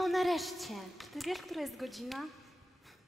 No nareszcie. Ty wiesz, która jest godzina?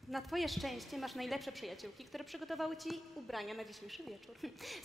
Na twoje szczęście masz najlepsze przyjaciółki, które przygotowały ci ubrania na dzisiejszy wieczór.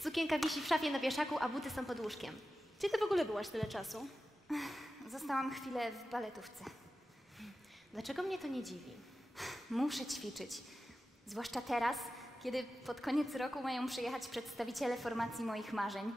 Sukienka wisi w szafie na wieszaku, a buty są pod łóżkiem. Gdzie ty w ogóle byłaś tyle czasu? Zostałam chwilę w baletówce. Dlaczego mnie to nie dziwi? Muszę ćwiczyć. Zwłaszcza teraz, kiedy pod koniec roku mają przyjechać przedstawiciele formacji moich marzeń.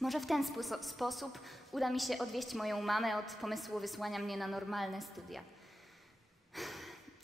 Może w ten spo- sposób uda mi się odwieść moją mamę od pomysłu wysłania mnie na normalne studia.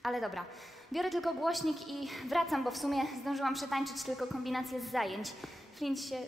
Ale dobra, biorę tylko głośnik i wracam, bo w sumie zdążyłam przetańczyć tylko kombinację z zajęć. Flint się,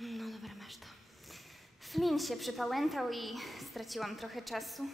No dobra, masz to. Flint się przypałętał i straciłam trochę czasu.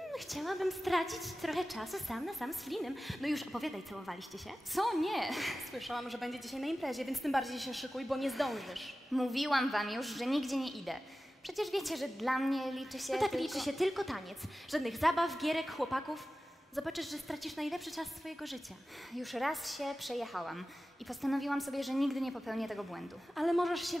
Chciałabym stracić trochę czasu sam na sam z Flinem. No już opowiadaj, całowaliście się? Co nie? Słyszałam, że będzie dzisiaj na imprezie, więc tym bardziej się szykuj, bo nie zdążysz. Mówiłam wam już, że nigdzie nie idę. Przecież wiecie, że dla mnie liczy się. No tak tylko... liczy się tylko taniec. Żadnych zabaw, gierek, chłopaków. Zobaczysz, że stracisz najlepszy czas swojego życia. Już raz się przejechałam i postanowiłam sobie, że nigdy nie popełnię tego błędu. Ale możesz się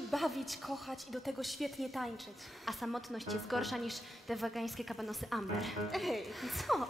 bawić, kochać i do tego świetnie tańczyć. A samotność jest gorsza niż te wegańskie kabanosy Amber. Ej, Co?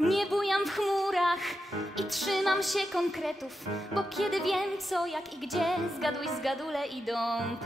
Nie bujam w chmurach i trzymam się konkretów, bo kiedy wiem co, jak i gdzie, zgaduj zgadule idą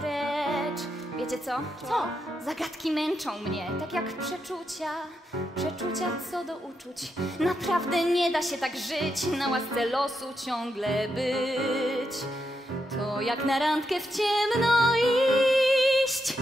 precz. Wiecie co? Co? Zagadki męczą mnie, tak jak przeczucia, przeczucia co do uczuć. Naprawdę nie da się tak żyć, na łasce losu ciągle być. To jak na randkę w ciemno iść.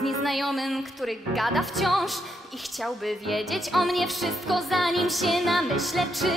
Z nieznajomym, który gada wciąż i chciałby wiedzieć o mnie wszystko, zanim się namyślę, czy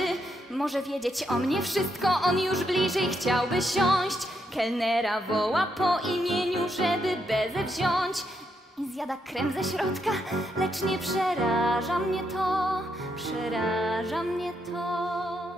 może wiedzieć o mnie wszystko, on już bliżej chciałby siąść. Kelnera woła po imieniu, żeby bezę wziąć i zjada krem ze środka, lecz nie przeraża mnie to, przeraża mnie to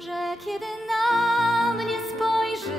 że kiedy na mnie spojrzy,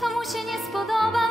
to mu się nie spodobam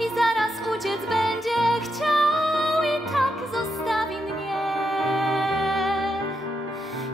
i zaraz uciec będzie chciał i tak zostawi mnie.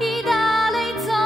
I dalej co?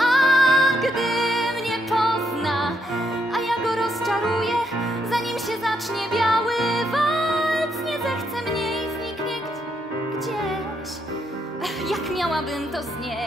A gdy mnie pozna, a ja go rozczaruję, zanim się zacznie biały walc, nie zechce mnie i zniknie gdzie- gdzieś. Jak miałabym to znieść?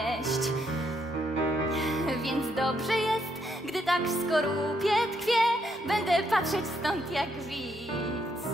Dobrze jest, gdy tak w skorupie tkwię, będę patrzeć stąd jak widz.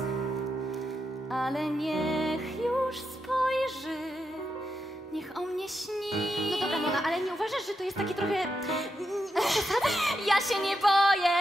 Ale niech już spojrzy, niech o mnie śni. No dobra, Mona, ale nie uważasz, że to jest takie trochę... Ja się nie boję,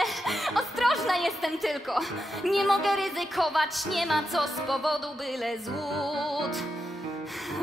ostrożna jestem tylko. Nie mogę ryzykować, nie ma co z powodu byle złód.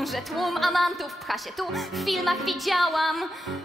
Że tłum amantów pcha się tu, w filmach widziałam.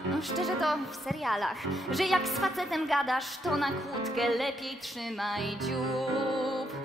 No, szczerze to w serialach, że jak z facetem gadasz, to na kłódkę lepiej trzymaj dziób.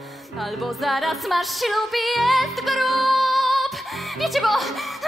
Albo zaraz masz ślub i jest grób. Wiecie, bo,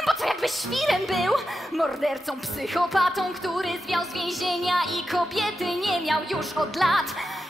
bo to jakby świrem był, mordercą, psychopatą, który zwiał z więzienia i kobiety nie miał już od lat.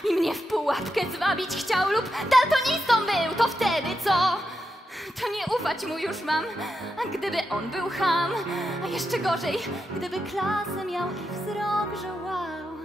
I mnie w pułapkę zwabić chciał lub daltonistą był, to wtedy co? To nie ufać mu już mam, a gdyby on był ham, a jeszcze gorzej, gdyby klasę miał i wzrok, że wow,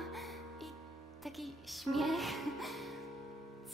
i taki śmiech,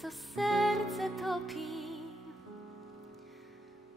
co serce topi.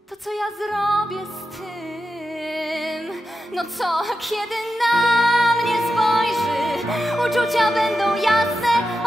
To co ja zrobię z tym? No co, kiedy na mnie spojrzy, uczucia będą jasne,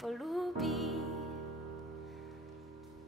polubi,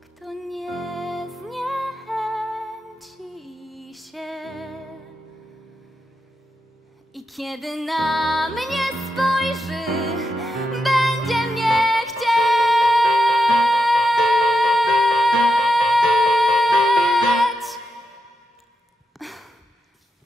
kto nie zniechęci się. I kiedy na mnie spojrzy, będzie mnie chcieć.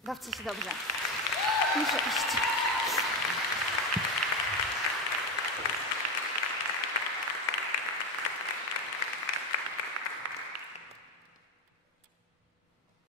Bawcie się dobrze. Muszę iść.